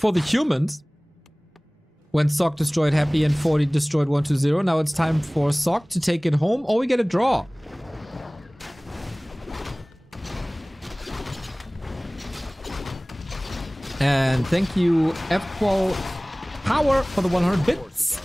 for the humans. When Sok destroyed Happy and 40 destroyed 120. Now it's time for Sok to take it home or we get a draw. And thank you F12 Power for the 100 bits.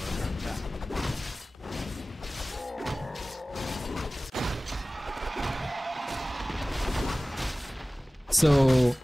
So...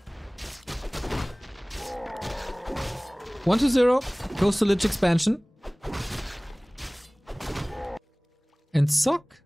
1 to 0 goes to Lich expansion. And Sok,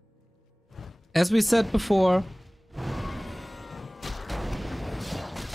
as we said before,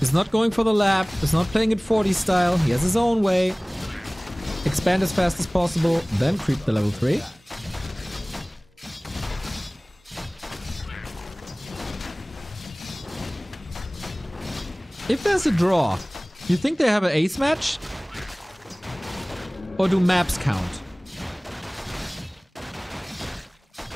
is not going for the lap, is not playing it 40 style, he has his own way. Expand as fast as possible, then creep the level 3. If there's a draw, you think they have an ace match? Or do maps count?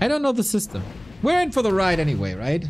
I don't know the system. We're in for the ride anyway, right?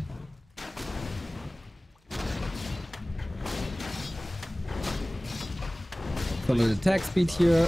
The attack speed here.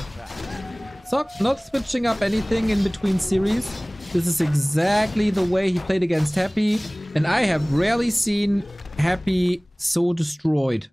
So, not switching up anything in between series. This is exactly the way he played against Happy. And I have rarely seen Happy so destroyed.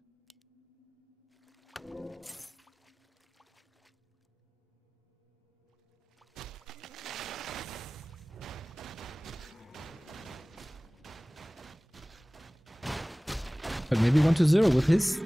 But maybe 1 to 0 with his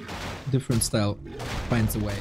different style finds a way.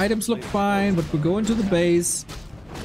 Items look fine, but we're going to the base.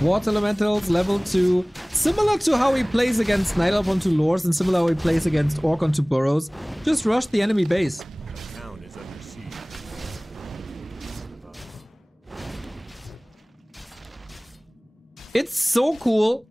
Water Elementals, level 2. Similar to how he plays against Night Elf onto Lores and similar how he plays against Orc onto Burrows. Just rush the enemy base. It's so cool.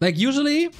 Like usually,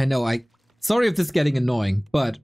I know I, sorry if this is getting annoying, but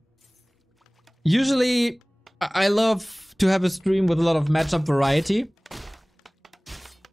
usually I love to have a stream with a lot of matchup variety.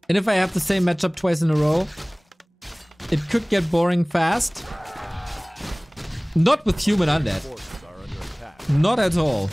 And if I have the same matchup twice in a row, it could get boring fast. Not with human undead. Not at all.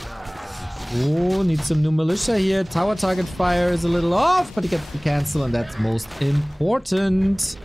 Oh, need some new militia here. Tower target fire is a little off, but he gets the cancel, and that's most important.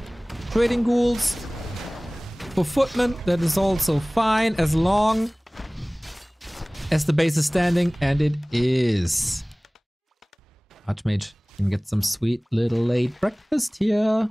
Trading ghouls. For footmen, that is also fine, as long as the base is standing, and it is. Archmage can get some sweet little late breakfast here.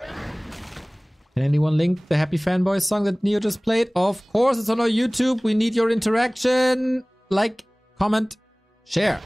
Can anyone link the Happy Fanboy song that Neo just played? Of course, it's on our YouTube. We need your interaction. Like, comment, share.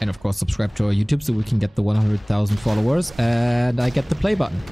And of course, subscribe to our YouTube so we can get the 100,000 followers. And I get the play button.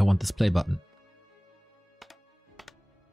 I want this play button.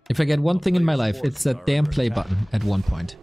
If I get one thing in my life, it's that damn play button at one point.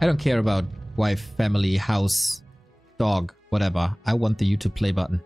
I don't care about wife, family, house, dog, whatever. I want the YouTube play button.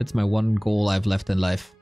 It's my one goal I've left in life.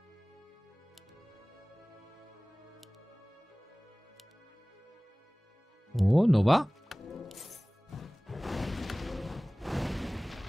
Oh, Nova.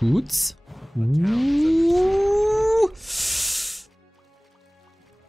Boots. Ooh.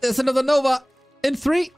There's another Nova in three,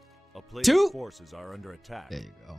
two. Forces are under attack. There you go.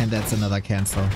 And that's another cancel.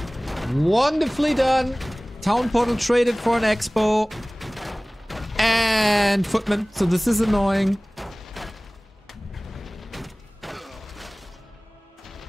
Wonderfully done. Town portal traded for an expo. And footman. So this is annoying.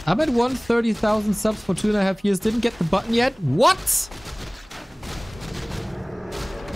I'm at 130,000 subs for two and a half years. Didn't get the button yet. What?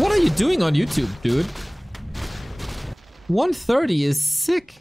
What are you doing on YouTube, dude? 130 is sick.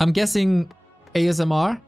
I'm guessing ASMR.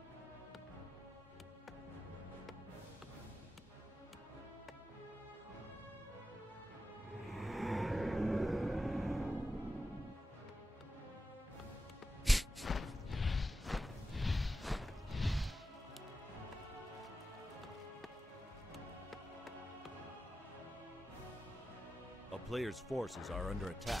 Forces are under attack.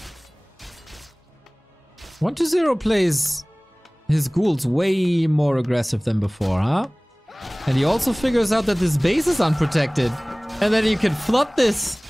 1 to 0 plays his ghoul's way more aggressive than before, huh? And he also figures out that this base is unprotected. And then you can flood this.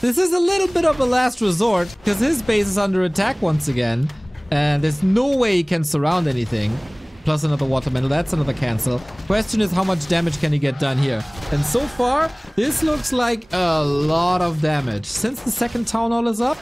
This is a little bit of a last resort, because his base is under attack once again. And there's no way he can surround anything. Plus another watermelon, that's another cancel. Question is how much damage can he get done here? And so far, this looks like a lot of damage. Since the second town hall is up,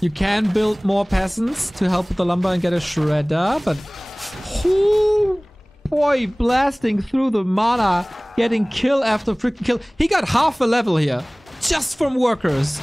you can build more peasants to help with the lumber and get a shredder, but... Oh boy, blasting through the mana, getting kill after freaking kill. He got half a level here, just from workers.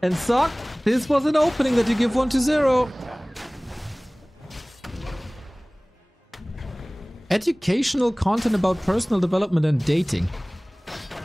And Sok, this was an opening that you give 1 to 0. Educational content about personal development and dating.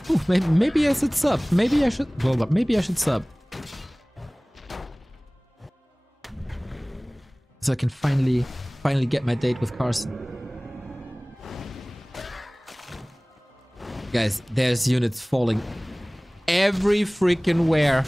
Ooh, maybe, maybe I should sub. Maybe I should... Well, maybe I should sub. so I can finally, finally get my date with Carson. Guys, there's units falling every freaking where.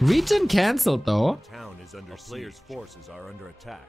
Region cancelled though. Town is under players' forces are under attack.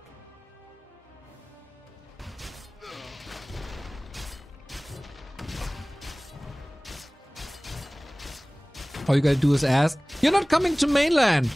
All you gotta do is ask, You're not coming to mainland!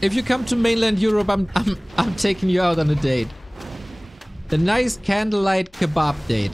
If you come to mainland Europe, I'm, I'm, I'm taking you out on a date. The nice candlelight kebab date.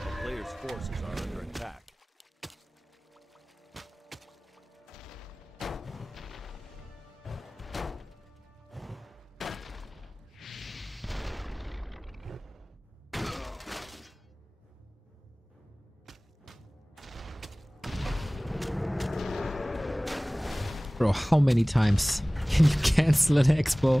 Many times can you cancel an expo?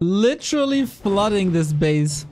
Literally flooding this base.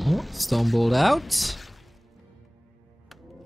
Oh, Stormbolt out.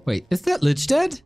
Wait, is that Lich dead?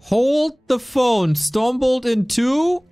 Hold the phone. Stumbled in two.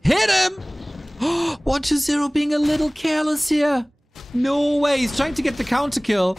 Hit him! 1 to 0 being a little careless here. No way. He's trying to get the counter kill.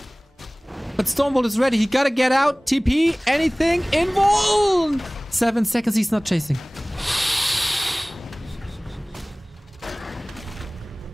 But Stormbolt is ready. He gotta get out. TP. Anything. Invuln! Seven seconds. He's not chasing.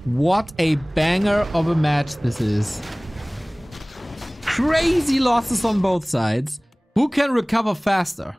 What a banger of a match this is. Crazy losses on both sides. Who can recover faster?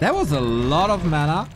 That was a lot of mana.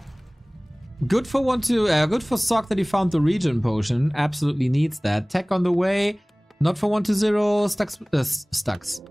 Good for one to uh, good for Sok that he found the region potion. Absolutely needs that. Tech on the way. Not for one to zero. Stucks. Uh, stucks.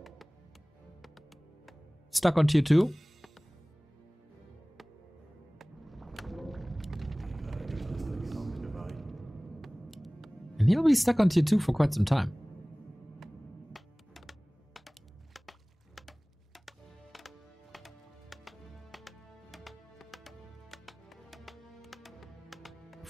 Stuck on tier two. And he'll be stuck on tier 2 for quite some time.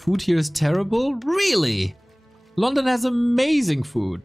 Food here is terrible? Really? London has amazing food.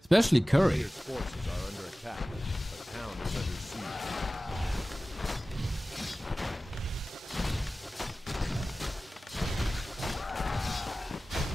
Especially curry. Players' forces are under attack. A town is under siege.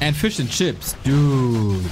And fish and chips, dude.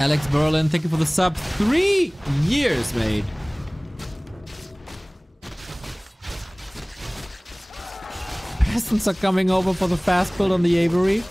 Alex Berlin, thank you for the sub. Three years, mate. Peasants are coming over for the fast build on the Avery.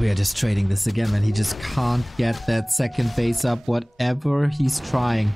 We are just trading this again, man. He just can't get that second base up, whatever he's trying.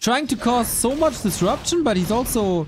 Trying to cause so much disruption, but he's also...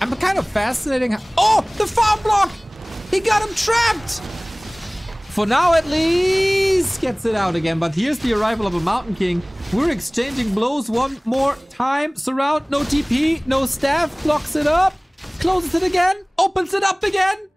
I'm kind of fascinating. Oh, the farm block! He got him trapped! For now, at least, gets it out again. But here's the arrival of a Mountain King. We're exchanging blows one more time. Surround, no TP, no staff. Blocks it up. Closes it again. Opens it up again.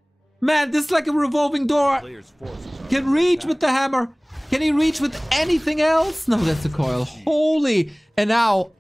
Man, this is like a revolving door. Players' forces are Can reach with the hammer. Can he reach with anything else? No, that's a coil. Holy. And now,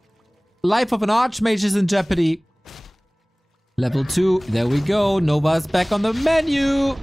life of an Archmage is in jeopardy. Level 2. There we go. Nova's back on the menu.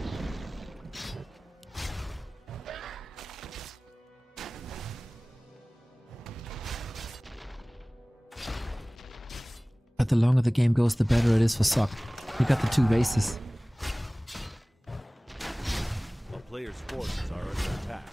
The longer the game goes, the better it is for Sok. We got the two bases. A player's forces are under attack.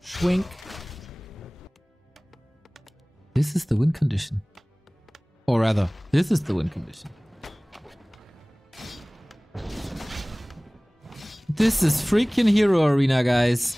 Schwink. This is the win condition. Or rather, this is the win condition. This is freaking Hero Arena, guys.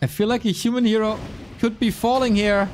I feel like a human hero could be falling here.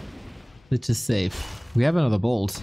Which is safe. We have another bolt.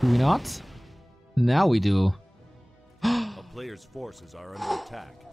Do we not? Now we do. A player's forces are under attack.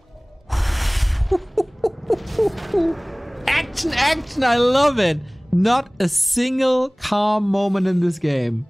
Action, action, I love it. Not a single calm moment in this game.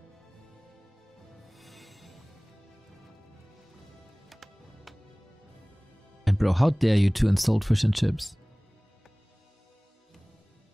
And bro, how dare you to insult fish and chips?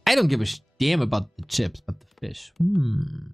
I don't give a sh- damn about the chips, but the fish. Hmm.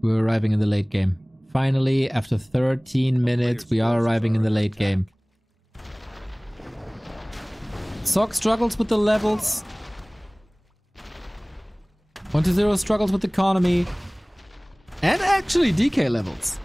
We're arriving in the late game. Finally, after 13 minutes, we are arriving in the late game. Sok struggles with the levels. 1 to 0 struggles with economy. And actually DK levels.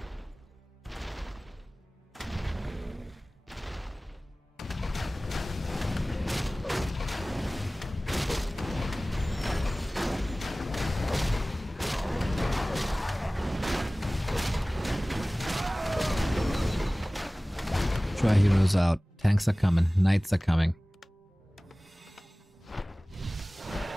Try heroes out. Tanks are coming. Knights are coming.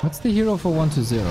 What's the hero for 1 to 0?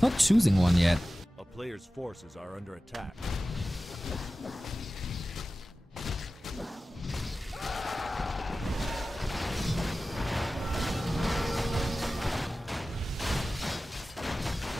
Not choosing one yet. Player's forces are under attack.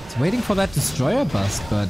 It's waiting for that destroyer bust, but...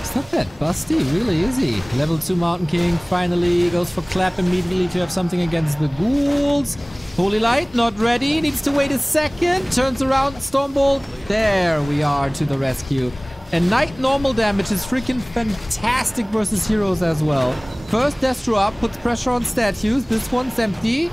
It's not that busty, really, he? Level 2 Mountain King finally goes for clap immediately to have something against the ghouls. Holy Light, not ready, needs to wait a second. Turns around, Stormbolt. There we are to the rescue. And Knight normal damage is freaking fantastic versus heroes as well. First Destro up, puts pressure on statues. This one's empty.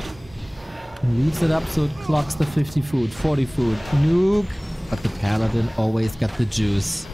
Leaves it up so it clocks the 50 food, 40 food. Nuke. But the Paladin always got the juice.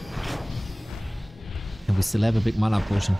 And we still have a big mana potion.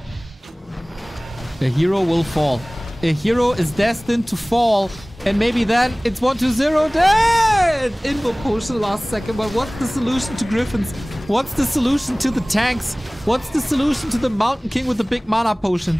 A hero will fall. A hero is destined to fall. And maybe then it's 1 to 0 dead! Invo potion last second, but what's the solution to Griffins? What's the solution to the tanks? What's the solution to the Mountain King with the big mana potion?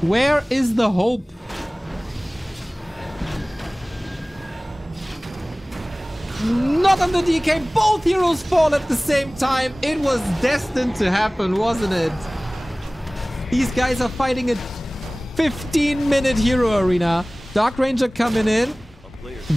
Where is the hope? Not on the DK. Both heroes fall at the same time. It was destined to happen, wasn't it? These guys are fighting a 15 minute hero arena. Dark Ranger coming in.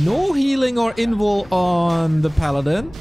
No healing or invul on the Paladin.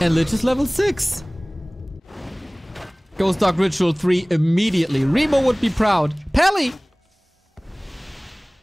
And Lich is level 6. Ghost Dark Ritual 3 immediately. Remo would be proud. Pelly!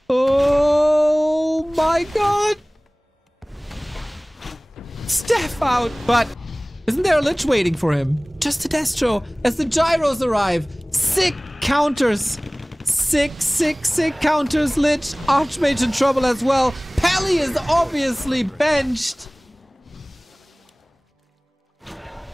Oh my god! Staff out! But isn't there a Lich waiting for him? Just a Destro as the Gyros arrive. Sick counters. Sick, sick, sick counters. Lich. Archmage in trouble as well. Pelly is obviously benched.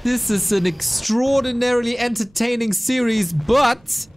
This is an extraordinarily entertaining series, but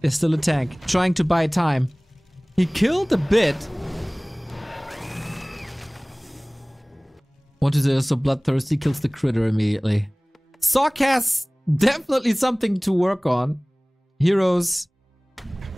there's still a tank trying to buy time. He killed a bit. One to zero, so bloodthirsty kills the critter immediately. Sok has definitely something to work on. Heroes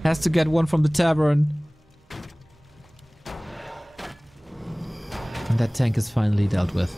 has to get one from the tavern. And that tank is finally dealt with.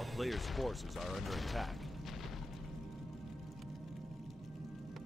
a player's forces are under attack.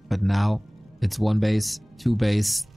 But now it's one base, two base,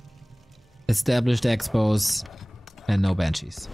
established expos, and no banshees.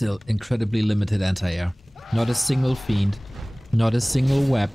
Still incredibly limited anti-air. Not a single fiend. Not a single web.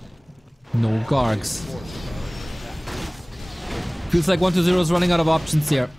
No gargs. Feels like 120 is running out of options here.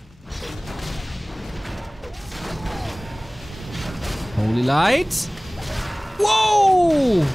Holy light. Whoa!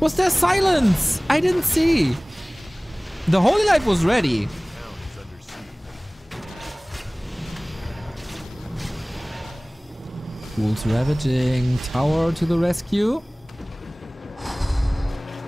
Was there silence? I didn't see. The holy light was ready. Wolves ravaging. Tower to the rescue.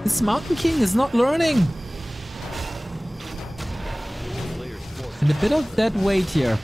This Mountain King is not learning. And a bit of dead weight here.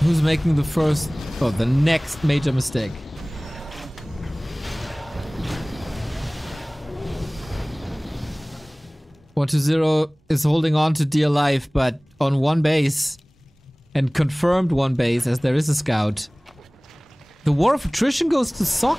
Who's making the first, oh, the next major mistake? One to zero is holding on to dear life, but on one base, and confirmed one base as there is a scout. The war of attrition goes to Sok.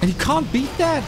And you can't beat that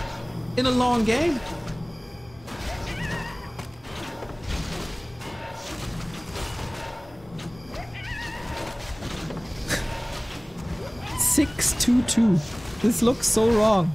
in a long game. Six two two. This looks so wrong.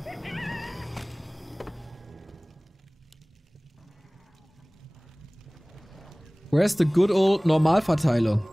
Where's the good old Normalverteilung?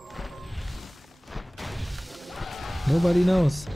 Nobody knows.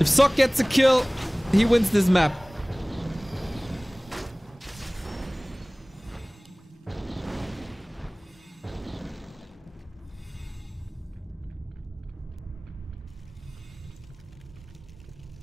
If Sok gets a kill, he wins this map.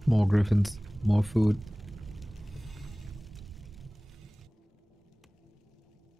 More griffins, more food.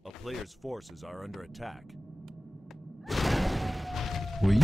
A player's forces are under attack. Oui.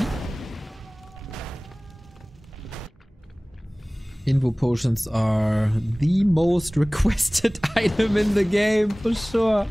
Invo potions are the most requested item in the game for sure.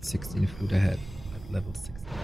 16 food ahead at level 16.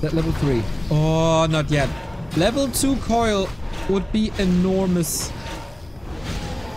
That level 3. Oh, not yet. Level 2 coil would be enormous.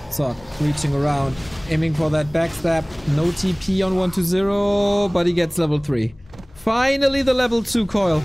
So, reaching around, aiming for that backstab. No TP on 120, but he gets level 3. Finally the level 2 coil.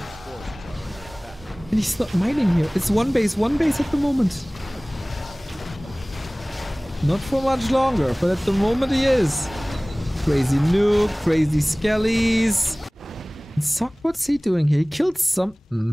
And he's not mining here. It's one base, one base at the moment. Not for much longer, but at the moment he is. Crazy nuke, crazy skellies. Sok, what's he doing here? He killed something. Hmm.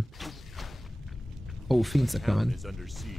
Oh, fiends are coming. is under siege.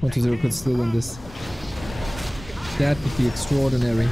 One to zero could still win this. That would be extraordinary.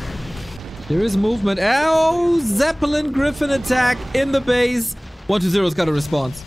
There is movement. Oh, Zeppelin Griffin attack in the base. One to zero's got a response.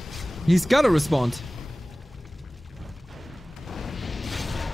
He's got to respond.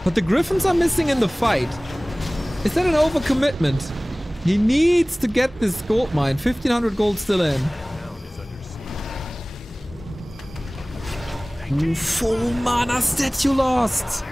But the Griffins are missing in the fight. Is that an overcommitment? He needs to get this gold mine. 1500 gold still in. Ooh, full mana statue lost.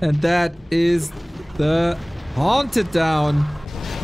And that is the haunted down.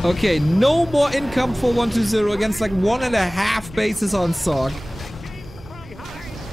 Okay, no more income for 120 against like one and a half bases on Sok.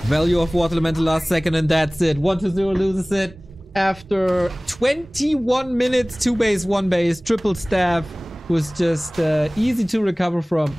Value of Water Elemental last second and that's it. 120 loses it after 21 minutes, two base, one base. Triple staff was just uh, easy to recover from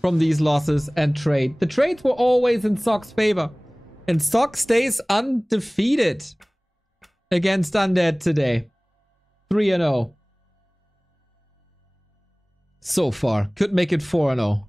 from these losses and trade. The trades were always in Sok's favor. And Sok stays undefeated against Undead today. 3 0. So far. Could make it 4 0.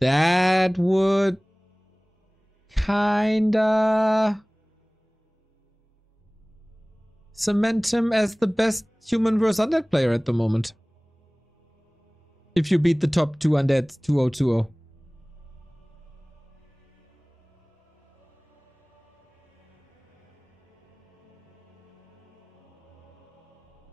That would kinda cement him as the best human versus undead player at the moment. If you beat the top two undeads 2020.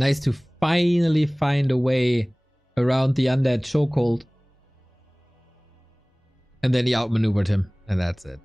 Nice to finally find a way around the undead chokehold. And then he outmaneuvered him, and that's it.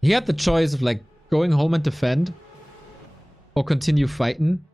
He had the choice of like going home and defend or continue fighting.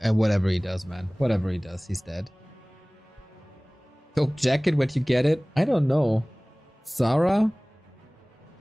And whatever he does, man. Whatever he does, he's dead. Silk jacket, where'd you get it? I don't know. Zara?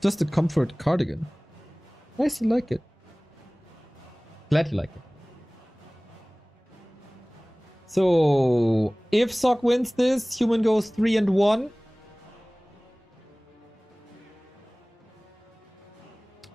Just a comfort cardigan. Nice, you like it. Glad you like it. So, if Sok wins this, Human goes 3 and 1.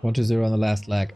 1 to 0 on the last leg.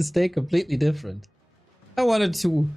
Stay completely different. I wanted to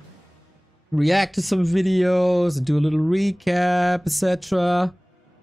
react to some videos and do a little recap, etc.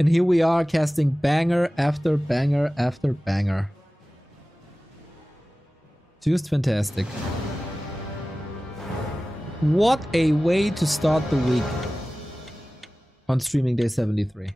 And here we are casting banger after banger after banger. Just fantastic. What a way to start the week on streaming day 73.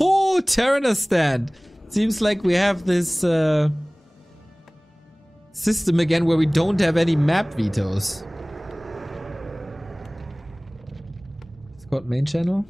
Oh, Terenas Stand. Seems like we have this uh, system again where we don't have any map vetoes. Scott main channel?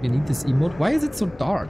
We need this emote. Why is it so dark?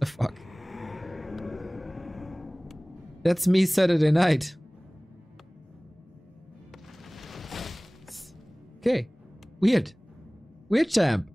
The fuck? That's me Saturday night. Okay. Weird. Weird champ.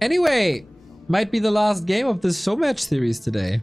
Anyway, might be the last game of this show match series today.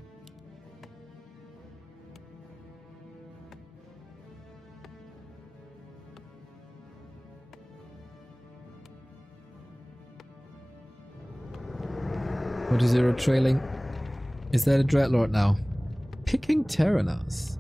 What is zero trailing? Is that a Dreadlord now? Picking Terenas.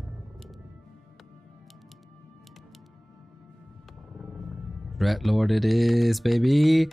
Dreadlord it is, baby.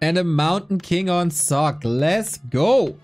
And a Mountain King on Sok. Let's go!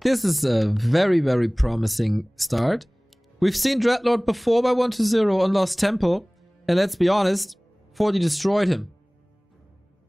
This is a very, very promising start. We've seen Dreadlord before by 1 to 0 on Lost Temple, and let's be honest, 40 destroyed him.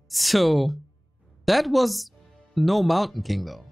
So, that was no Mountain King though.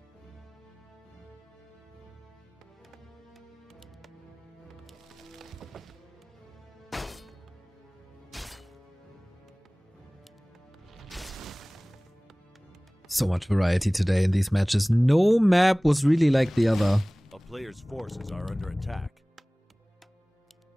So much variety today in these matches. No map was really like the other. A player's forces are under attack.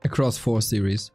Across four series.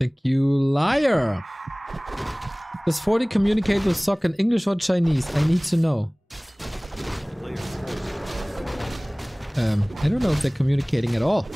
Thank you, liar. Does 40 communicate with Sok in English or Chinese? I need to know. Um, I don't know if they're communicating at all.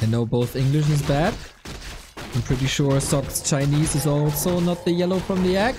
I know both English is bad. I'm pretty sure Sok's Chinese is also not the yellow from the egg.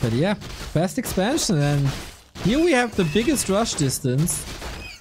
But yeah, fast expansion and here we have the biggest rush distance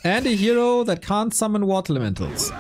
and a hero that can't summon water elementals.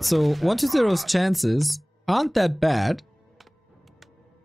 So 1 to 0's chances aren't that bad.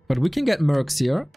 But we can get Mercs here.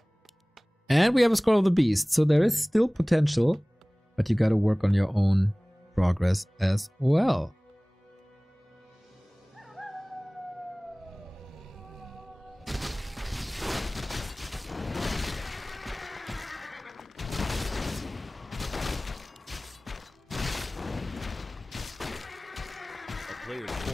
And we have a Scroll of the Beast. So there is still potential. But you gotta work on your own progress as well.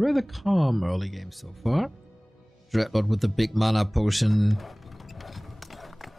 Rather calm early game so far. Dreadlord with the big mana potion.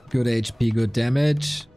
Good HP, good damage.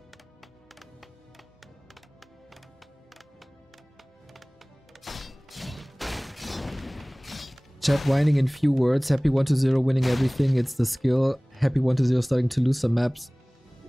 Chat whining in few words. Happy 1 to 0 winning everything. It's the skill. Happy 1 to 0 starting to lose some maps.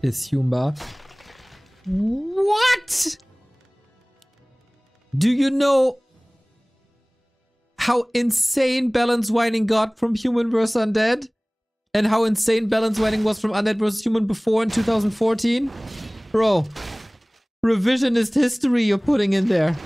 Is Humba. What? Do you know how insane balance whining got from human versus undead? And how insane balance whining was from undead versus human before in 2014? Bro, revisionist history you're putting in there.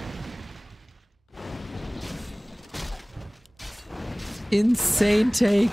Insane take.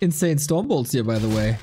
Insane stormbolts here, by the way.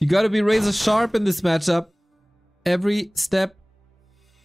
You gotta be razor sharp in this matchup. Every step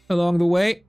along the way.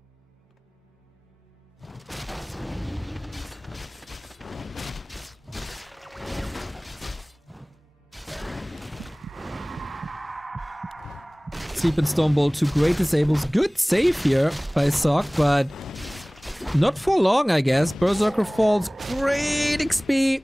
Sleep and Stormbolt, two great disables. Good save here by Sok, but not for long, I guess. Berserker falls, great XP.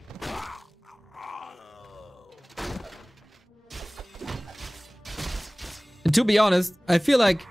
And to be honest, I feel like...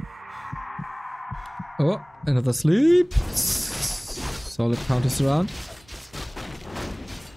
Oh, another sleep. Solid counter surround.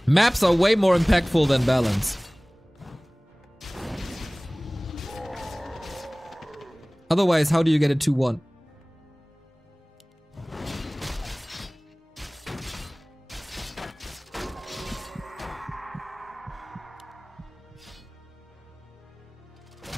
Maps are way more impactful than balance. Otherwise, how do you get a 2-1?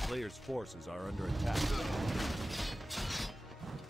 Player's forces are under attack.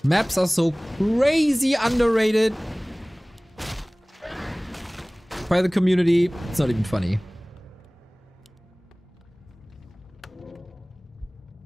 Maps are so crazy underrated by the community. It's not even funny.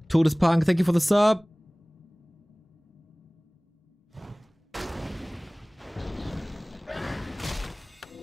Todespunk, thank you for the sub.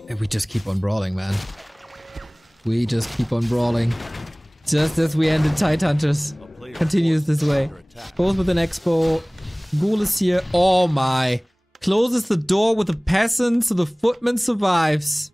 And we just keep on brawling, man. We just keep on brawling. Just as we ended Tide Hunters. Continues this way. Both with an expo. Ghoul is here. Oh my. Closes the door with a peasant so the footman survives.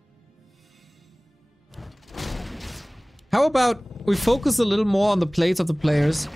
How about we focus a little more on the plates of the players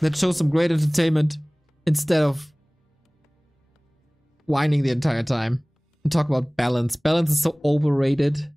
that show some great entertainment instead of whining the entire time and talk about balance. Balance is so overrated.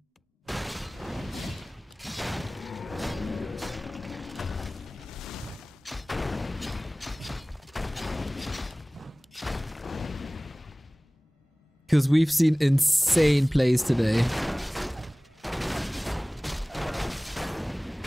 Because we've seen insane plays today.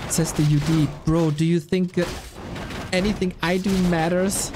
Says the UD. Bro, do you think that anything I do matters?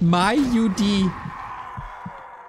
My UD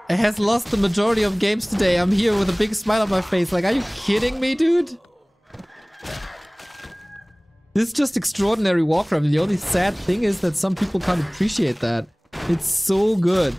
has lost the majority of games today. I'm here with a big smile on my face. Like, are you kidding me, dude? This is just extraordinary Warcraft. The only sad thing is that some people can't appreciate that. It's so good.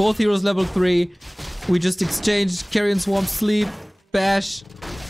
Both heroes level 3. We just exchanged Carrion Swarm Sleep, Bash,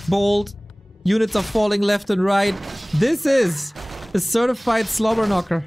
Bolt. Units are falling left and right. This is a certified slobber knocker.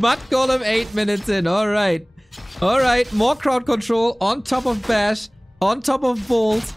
Mud golem 8 minutes in. Alright. Alright. More crowd control on top of Bash. On top of Bolt.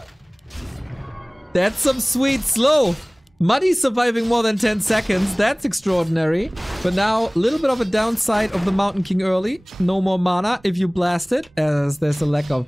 That's some sweet slow. Muddy surviving more than 10 seconds. That's extraordinary. But now, a little bit of a downside of the Mountain King early. No more mana if you blast it, as there's a lack of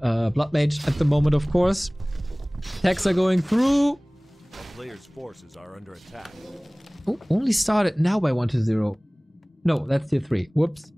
uh, Blood Mage at the moment, of course. Attacks are going through. Player's forces are under attack. Oh, only started now by 1 to 0. No, that's tier 3. Whoops.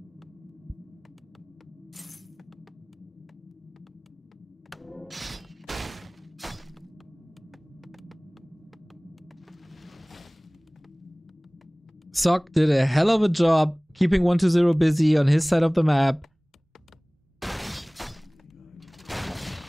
Sok did a hell of a job keeping 120 busy on his side of the map.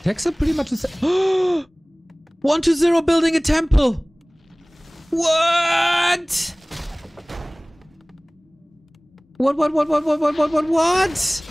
Techs are pretty much the same. 120 building a temple! What? What, what, what, what, what, what, what, what, what?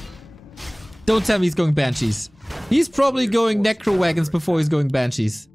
Don't tell me he's going Banshees. He's probably going Necro Wagons before he's going Banshees.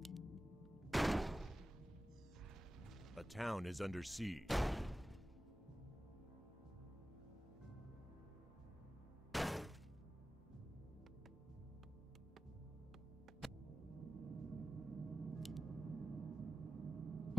A town is under siege.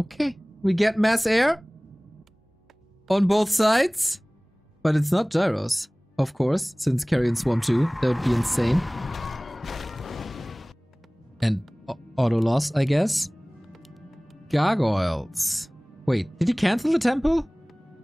Okay, we get mass air on both sides, but it's not gyros, of course, since Carrion Swarm 2. That would be insane. And auto loss, I guess. Gargoyles. Wait, did he cancel the temple?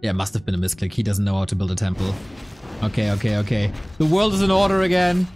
Yeah, must have been a misclick. He doesn't know how to build a temple. Okay, okay, okay. The world is in order again.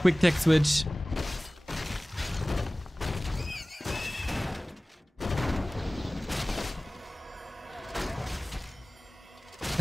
Quick tech switch.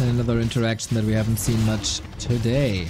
And another interaction that we haven't seen much today.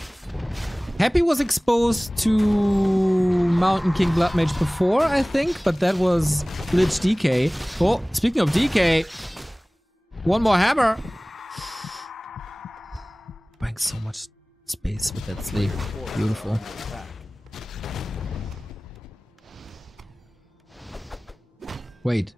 Happy was exposed to Mountain King Blood Mage before, I think, but that was Lich DK. Oh, speaking of DK, one more hammer. Buying so much space with that sleeve. Beautiful. Wait.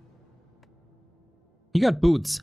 He got boots.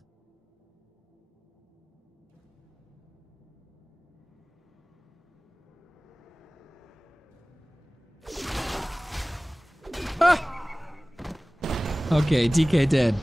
Okay, DK dead.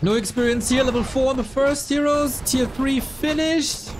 No experience here, level 4 on the first heroes, tier 3 finished.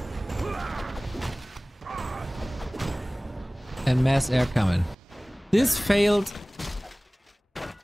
And mass air coming. This failed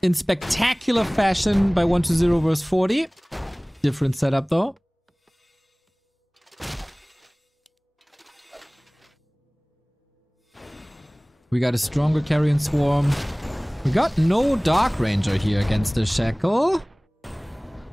in spectacular fashion by 1 to 0 versus 40. Different setup though. We got a stronger carrion swarm. We got no Dark Ranger here against the Shackle.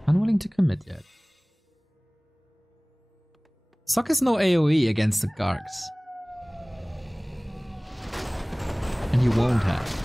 Unwilling to commit yet. Sok has no AoE against the Gargs. And he won't have.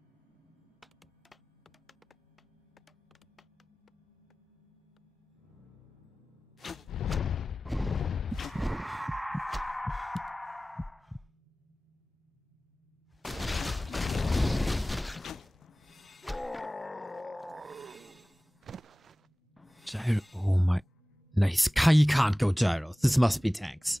You can't go gyros. This must be tanks.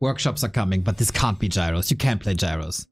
Workshops are coming, but this can't be gyros. You can't play gyros.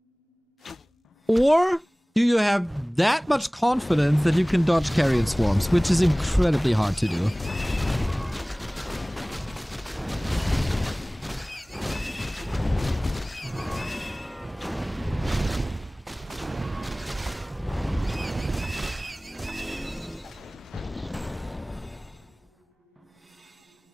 Or do you have that much confidence that you can dodge carrion swarms, which is incredibly hard to do?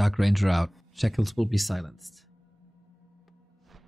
Dark Ranger out. Shackles will be silenced.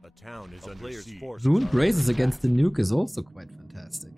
A town is A under siege. Rune Bracers against the nuke is also quite fantastic.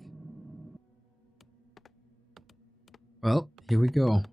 Well, here we go.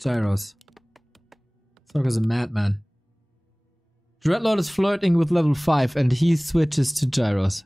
Gyros. Soccer's a madman. Dreadlord is flirting with level 5 and he switches to Gyros.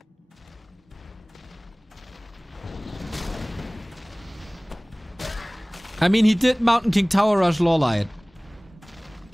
I mean, he did Mountain King Tower Rush Lawlight.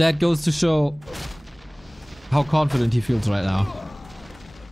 That goes to show how confident he feels right now. A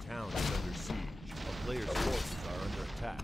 town is under siege. A player's forces are under attack.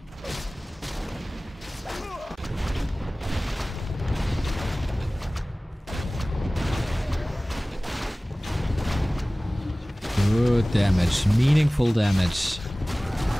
Good damage. Meaningful damage.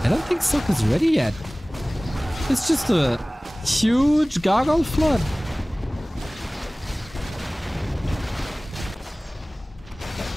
I don't think Sok is ready yet. It's just a huge gargoyle flood.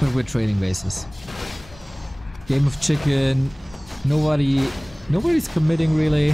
But we're trading bases. Game of chicken. Nobody, nobody's committing really.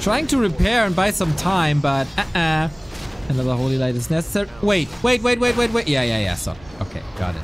Trying to repair and buy some time, but uh-uh. Another holy light is necessary. Wait, wait, wait, wait, wait, wait. Yeah, yeah, yeah. So, okay, got it.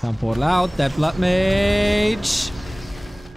Can't portal out. That blood mage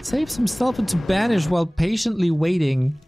saves himself into banish while patiently waiting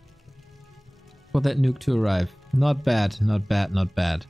for that nuke to arrive. Not bad, not bad, not bad.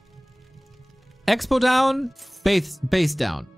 Expo down, base base down.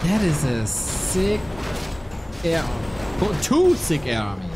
That is a sick air. Oh, two sick air armies.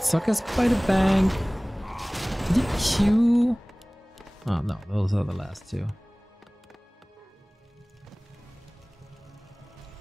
Suckers by the bank. Did he Q? Oh no, those are the last two.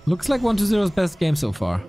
Looks like 120's best game so far.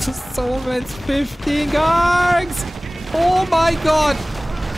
Soulmate's 15 gargs! Oh my god!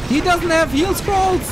He doesn't have heal scrolls!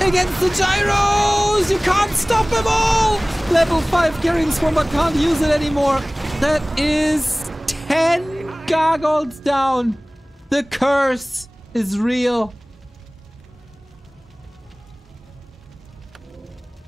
Against the gyros! You can't stop them all! Level 5 carrion swarm but can't use it anymore. That is 10 gargoyles down. The curse is real.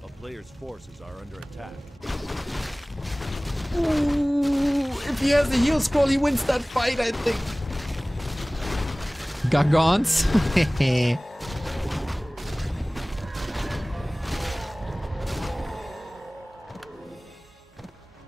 A player's forces are under attack. Ooh, if he has a heal scroll, he wins that fight, I think. Gargons?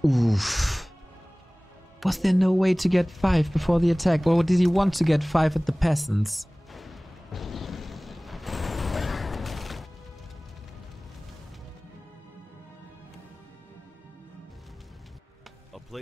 Oof. Was there no way to get 5 before the attack? Or did he want to get 5 at the peasants?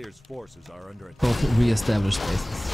Player's forces are under attack. Both re-established bases.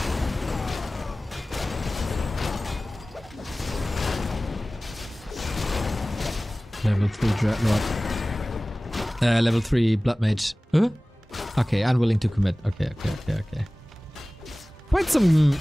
Level 3 Dreadlord. Uh, level 3 Blood Mage. Huh? Okay, unwilling to commit. Okay, okay, okay, okay. Quite some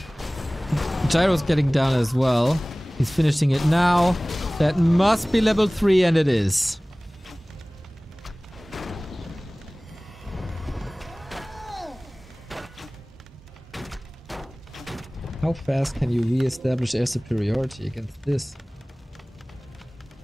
gyros getting down as well. He's finishing it now. That must be level 3 and it is. How fast can you re-establish air superiority against this?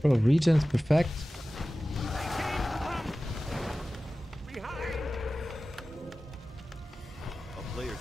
Bro, regen's perfect.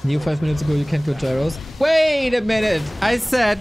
New five minutes ago you can't go gyros. Wait a minute! I said...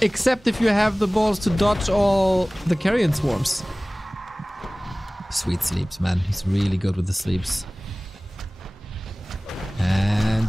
Except if you have the balls to dodge all the carrion swarms. Sweet sleeps, man. He's really good with the sleeps.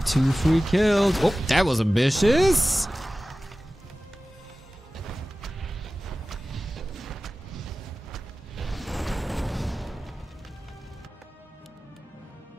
Two free kills. Oh, that was ambitious.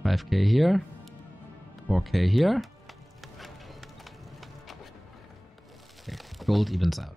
Five K here. 4k here. Okay, gold evens out.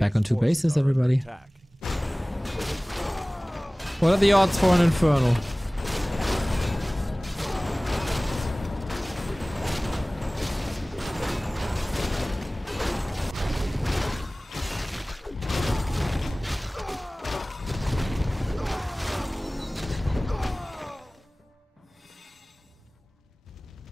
Back on two bases, everybody. What are the odds for an infernal?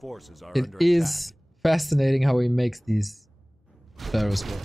Forces are It is fascinating how he makes these barrels work.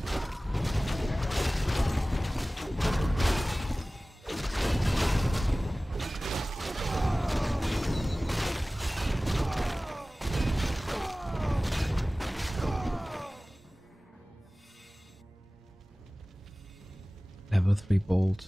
Level 3 bolt.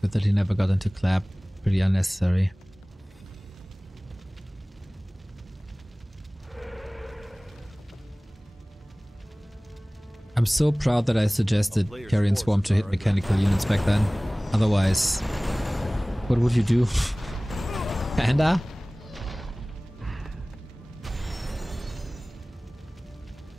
Good that he never got into clap. Pretty unnecessary. I'm so proud that I suggested Carrion Swarm to hit mechanical units back then. Otherwise, what would you do? Panda?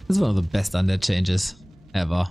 This is one of the best undead changes ever.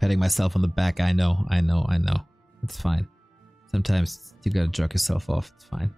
Patting myself on the back, I know, I know, I know. It's fine. Sometimes you gotta jerk yourself off, it's fine.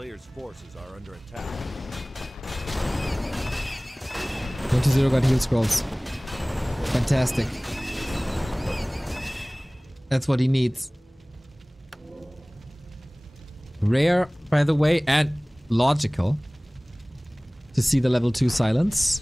Player's forces are under attack. 1-0 got heal scrolls. Fantastic. That's what he needs. Rare, by the way, and logical to see the level 2 silence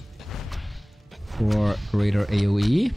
for greater. AoE.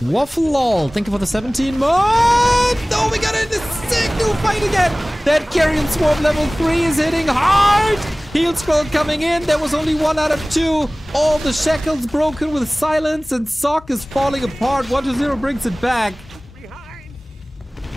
Waffle lol, thank you for the 17 months! Oh, we got a sick new fight again! That Carrion Swarm level 3 is hitting hard! Heal scroll coming in, there was only one out of two. All the shackles broken with silence and Sok is falling apart. 1 to 0 brings it back.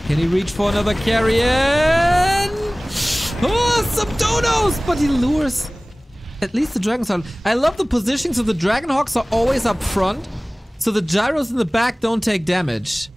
Can he reach for another Carrion? Oh, some donos! But he lures at least the Dragons are... I love the positioning so the Dragonhawks are always up front. So the gyros in the back don't take damage.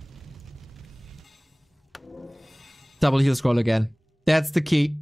Double heal scroll again. That's the key.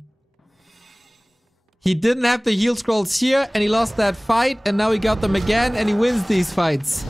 He didn't have the heal scrolls here and he lost that fight and now he got them again and he wins these fights.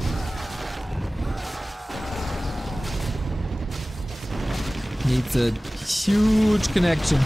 Needs a huge connection.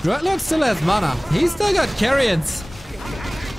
Dreadlord still has mana. He's still got carrions.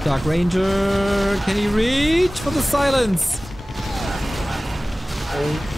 Dark Ranger, can he reach for the silence?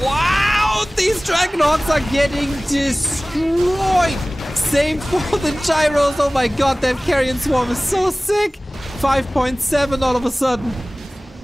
Wow, these Dragonhawks are getting destroyed. Same for the Gyros. Oh my god, that Carrion Swarm is so sick. 5.7 all of a sudden.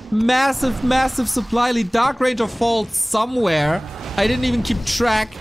Massive, massive supply lead. Dark Ranger falls somewhere. I didn't even keep track.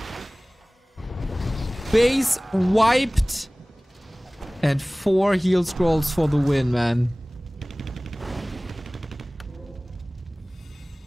Base wiped. And four heal scrolls for the win, man.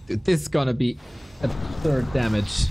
Dude, this is gonna be a third damage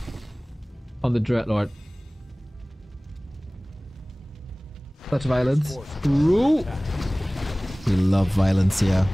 on the Dreadlord. Such violence. Ooh. We love violence here.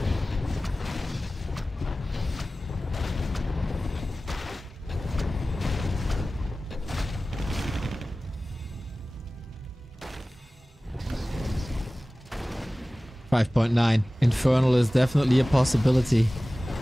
Five point nine. Infernal is definitely a possibility.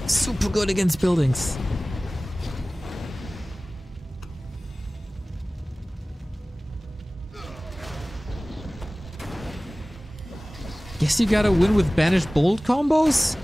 Super good against buildings. Guess you gotta win with Banished Bolt combos?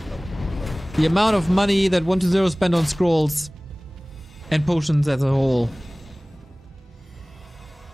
The amount of money that 1 to 0 spend on scrolls and potions as a whole.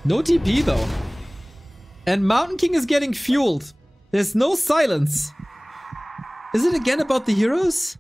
No TP though. And Mountain King is getting fueled. There's no silence. Is it again about the heroes?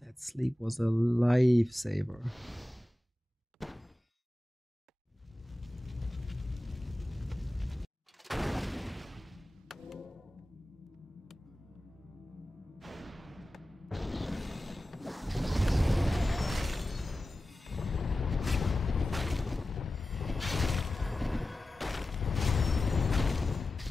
That sleep was a lifesaver.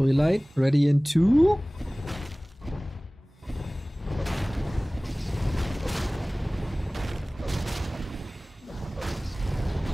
Holy light, ready in two.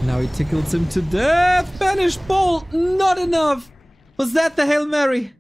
Now he tickles him to death. Banish bolt, not enough. Was that the Hail Mary?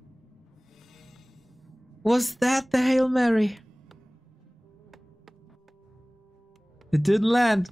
Was that the Hail Mary? It didn't land.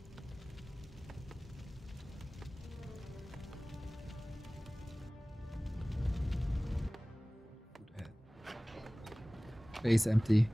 Base empty.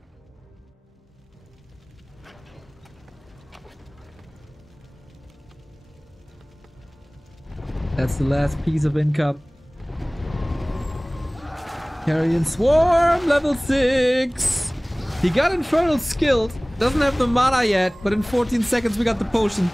That's the last piece of income. Carrion Swarm, level 6! He got Infernal skilled, doesn't have the mana yet, but in 14 seconds we got the potion.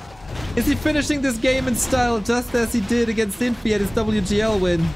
Is he finishing this game in style just as he did against Infi at his WGL win?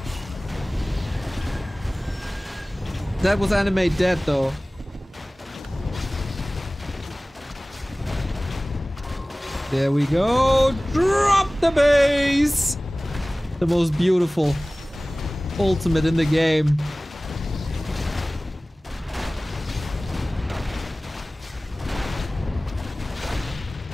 That was animate dead though. There we go. Drop the base. The most beautiful ultimate in the game.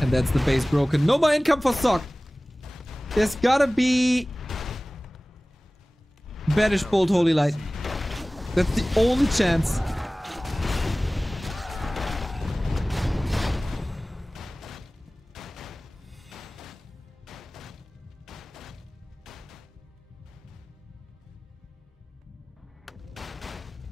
And that's the base broken. No more income for Sok. There's gotta be Banish Bolt Holy Light. That's the only chance.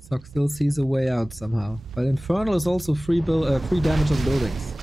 Sok still sees a way out somehow. But Infernal is also free, build, uh, free damage on buildings.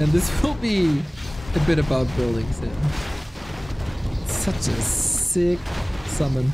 And this will be a bit about buildings here. Such a sick summon.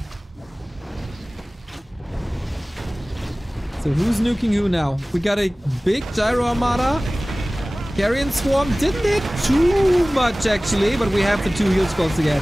So who's nuking who now? We got a big Gyro Armada. Carrion Swarm didn't hit too much actually, but we have the two heal scrolls again.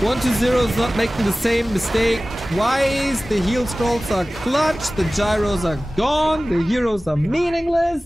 1-2-0 is not making the same mistake twice. The heal scrolls are clutch. The gyros are gone. The heroes are meaningless.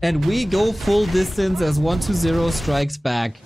And we go full distance as 1-2-0 strikes back.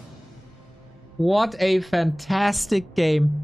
What a fantastic game.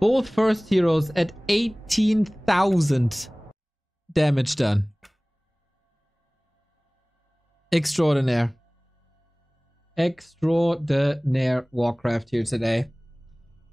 Both first heroes at 18,000 damage done. Extraordinaire. Extraordinaire Warcraft here today.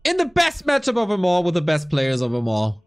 In the best matchup of them all with the best players of them all.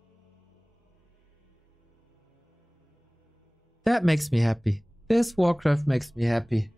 That makes me happy. This Warcraft makes me happy.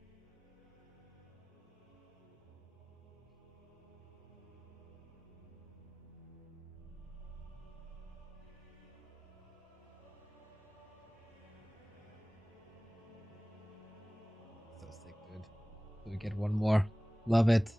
Get one more? Love it.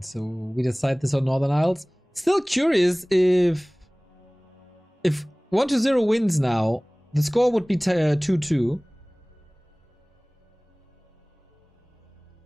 So we decide this on Northern Isles. Still curious if if 1 to 0 wins now, the score would be 2-2. Uh,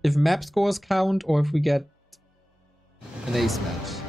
if map scores count or if we get an ace match.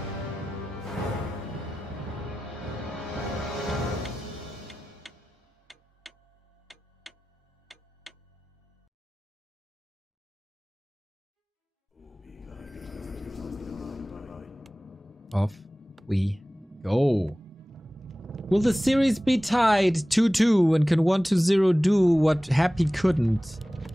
Will the series be tied 2-2 and can 1-0 do what Happy couldn't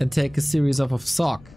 and take a series off of Sok?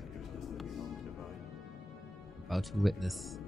About to witness.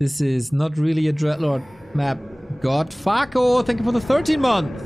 This is not really a Dreadlord map. God Fako, thank you for the 13 month.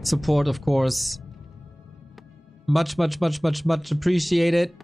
Support, of course. Much, much, much, much, much appreciated.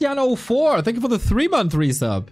Kostian04, thank you for the three month resub.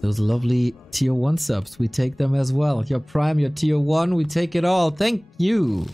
Those lovely tier 1 subs, we take them as well. Your prime, your tier 1, we take it all. Thank you.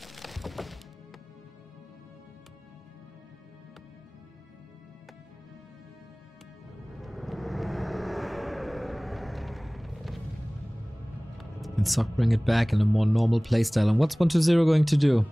And Sok bring it back in a more normal playstyle. And what's 120 going to do?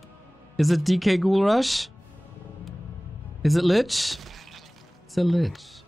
Is it DK Ghoul Rush? Is it Lich? A Lich.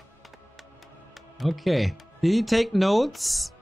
Okay. Did he take notes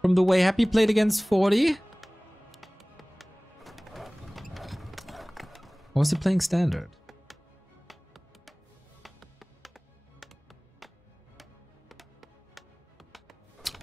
from the way Happy played against 40? Or was he playing standard?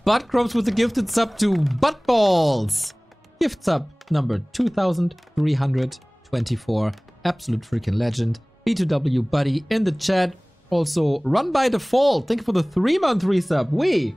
Butt Crops with a gifted sub to Butt Balls. Gift sub number 2324. Absolute freaking legend. B2W buddy in the chat. Also, run by default. Thank you for the three month resub. We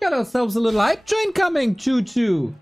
got ourselves a little hype train coming. Choo choo.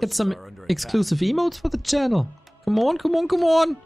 Get some exclusive emotes for the channel. Come on, come on, come on.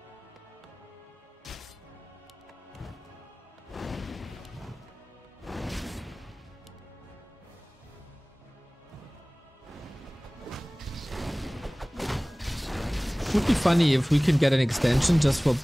Would be funny if we can get an extension just for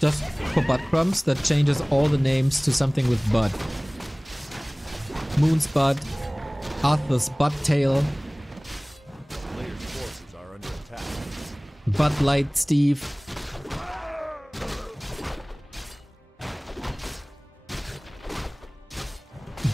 just for butt crumbs that changes all the names to something with bud. Moon's bud, Arthur's butt tail. Bud Light Steve.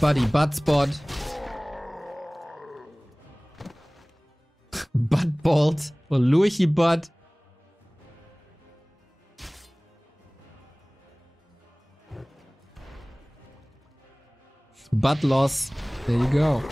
Buddy Butt Spot. Butt Bolt or Lurchi Butt. Butt loss. There you go.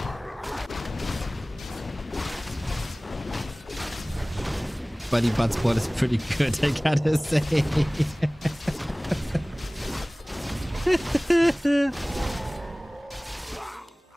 Buddy Butt Sport is pretty good, I gotta say.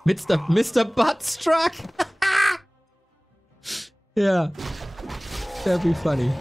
Mr. Mr. Buttstruck. yeah. That'd be funny.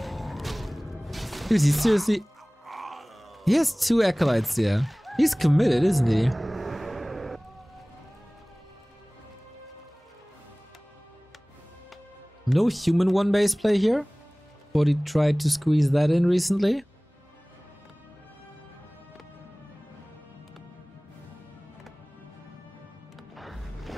Dude, he seriously... He has two acolytes here. He's committed, isn't he? No human one base play here? He tried to squeeze that in recently?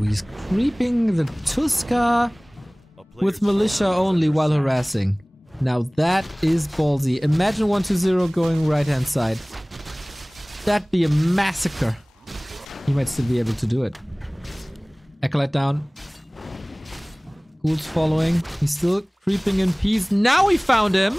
He's creeping the Tuskarr with militia only while harassing. Now that is ballsy. Imagine 1-2-0 going right hand side. That'd be a massacre. He might still be able to do it. Acolyte down. Ghoul's following. He's still creeping in peace. Now we found him!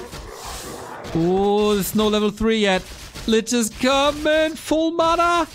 Oh, there's no level 3 yet. Lich is coming! Full mana!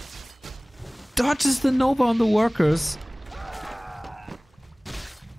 Dodges the Nova on the workers.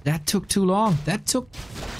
That took too long. That took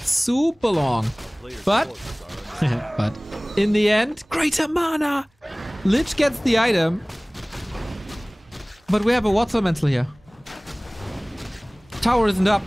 super long. But, but in the end, greater mana. Lich gets the item. But we have a water elemental here. Tower isn't up.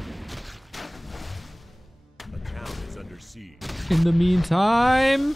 In the meantime,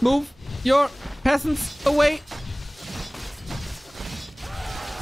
move your peasants away.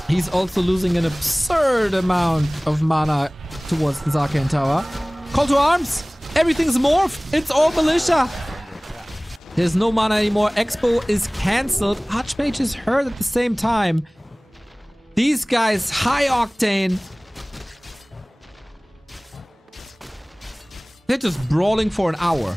He's also losing an absurd amount of mana towards the Arcane Tower. Call to arms! Everything's morphed! It's all militia! There's no mana anymore. Expo is cancelled. Archmage is hurt at the same time. These guys, high octane. They're just brawling for an hour.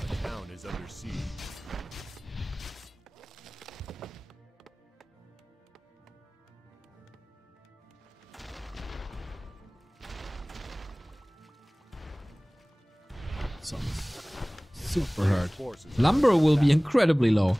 Super hurt. Lumber will be incredibly low.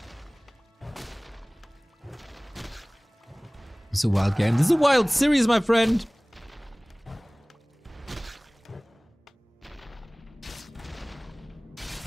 It's a wild game. This is a wild series, my friend.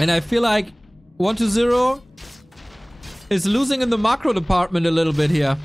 And I feel like 1 to 0 is losing in the macro department a little bit here.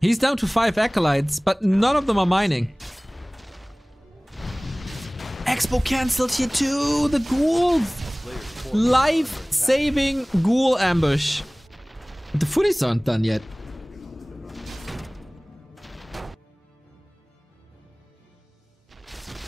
He's down to 5 acolytes, but none of them are mining. Expo cancelled here too. The ghouls. Life-saving ghoul ambush. The footies aren't done yet.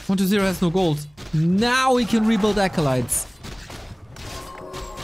One to zero has no gold. Now we can rebuild acolytes.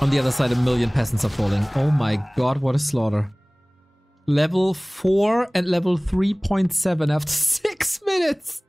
On the other side, a million peasants are falling. Oh my god, what a slaughter. Level 4 and level 3.7 after 6 minutes.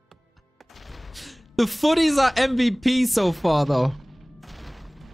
The footies are MVP so far, though.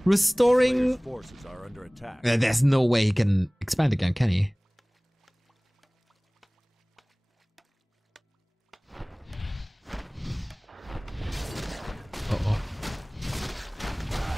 Restoring... forces are under attack. Uh, There's no way he can expand again, can he?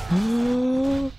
Town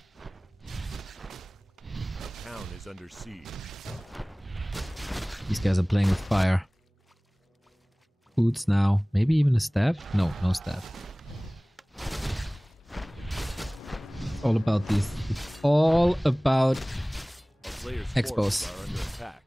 is under siege. These guys are playing with fire. Boots now. Maybe even a staff? No, no staff. It's all about these. It's all about... Expos. forces are under attack.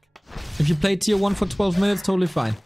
If you play tier 1 for 12 minutes, totally fine.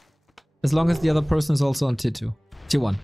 As long as the other person is also on tier 2. Tier 1.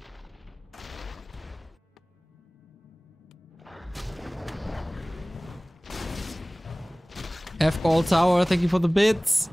F all tower, thank you for the bits.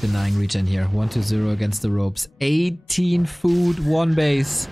Denying regen here. 1 to 0 against the ropes. 18 food, 1 base.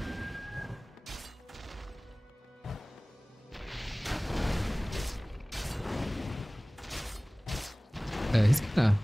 Uh, he's kinda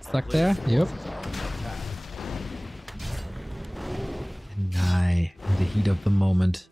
stuck there. Yep. Deny in the heat of the moment.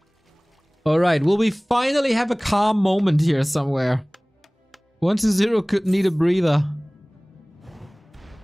Alright, will we finally have a calm moment here somewhere? 1 to 0 could need a breather.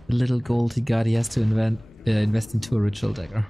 The little gold he got, he has to invent. Uh, invest into a ritual dagger.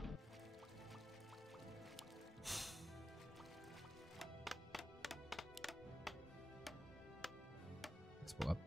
Expo up.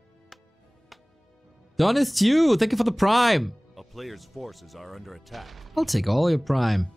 Donist you! Thank you for the prime! A player's forces are under attack. I'll take all your prime.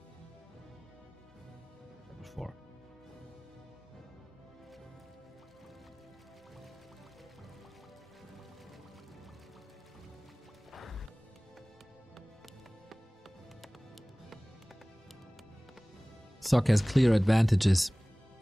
Sok has clear advantages.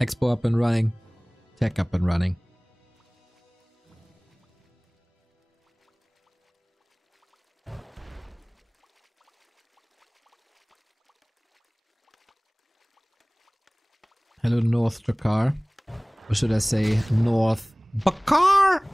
Expo up and running. Tech up and running. Hello, North Dakar. Or should I say North Bakar?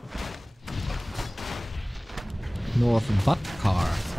North Butkar.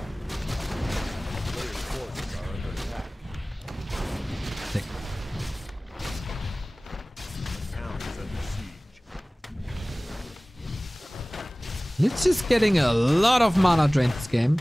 It's just getting a lot of mana drained this game.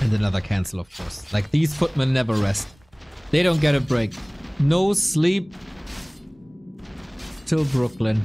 And another cancel, of course. Like, these footmen never rest. They don't get a break. No sleep till Brooklyn.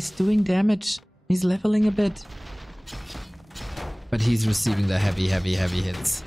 He's doing damage. He's leveling a bit. But he's receiving the heavy, heavy, heavy hits.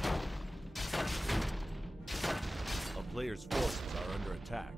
A player's forces are under attack.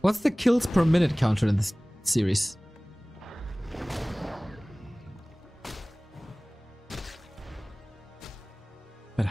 What's the kills per minute counter in this series?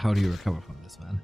How do you recover from this, man?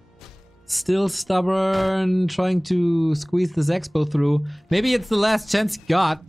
Still stubborn, trying to squeeze this expo through. Maybe it's the last chance he got.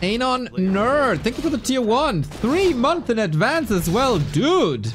Anon Nerd, thank you for the tier 1. Three month in advance as well, dude.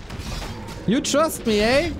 You trust me, eh?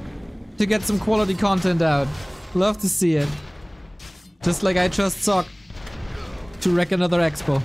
To get some quality content out. Love to see it. Just like I trust Sok to wreck another expo.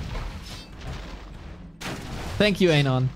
Thank you, Anon.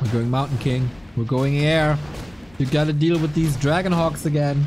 We're going Mountain King. We're going air. You gotta deal with these Dragon Hawks again.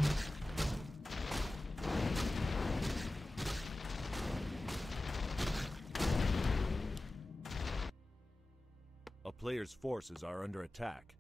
A player's forces are under attack.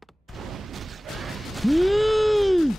Hmm.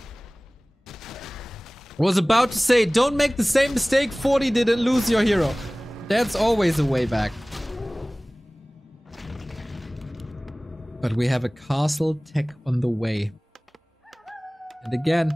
Was about to say, don't make the same mistake 40 did and lose your hero. That's always a way back. But we have a castle tech on the way. And again,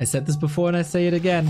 I said this before and I say it again.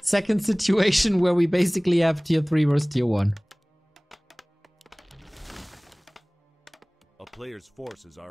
Second situation where we basically have tier 3 versus tier 1. A player's forces are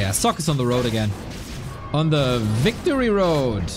Yeah, Sok is on the road again. On the victory road.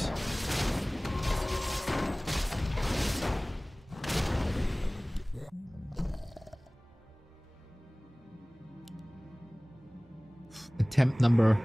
Attempt number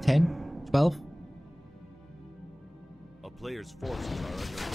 10, 12. A player's forces are under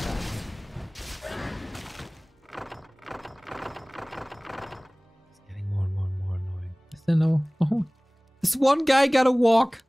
one guy got to walk.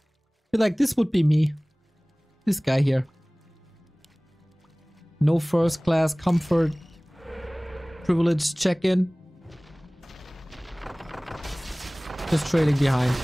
Feel like this would be me. This guy here. No first class comfort. Privilege check-in. Just trailing behind.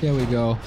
There we go.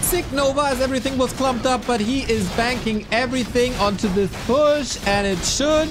Sick Nova as everything was clumped up, but he is banking everything onto this push, and it should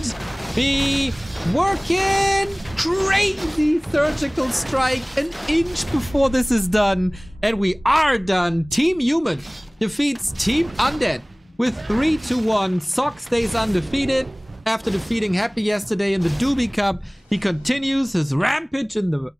be working. Crazy surgical strike an inch before this is done, and we are done. Team Human defeats Team Undead with 3 to 1. Sok stays undefeated. After defeating Happy yesterday in the Doobie Cup, he continues his rampage in the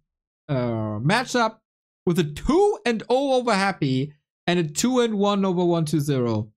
uh, matchup with a 2 and 0 over Happy and a 2 and 1 over 120.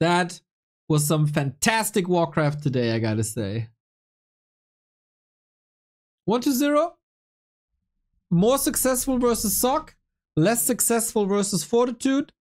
That was some fantastic Warcraft today, I gotta say. 120? More successful versus Sok, less successful versus Fortitude.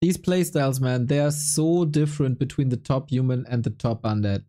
These playstyles, man, they are so different between the top human and the top undead.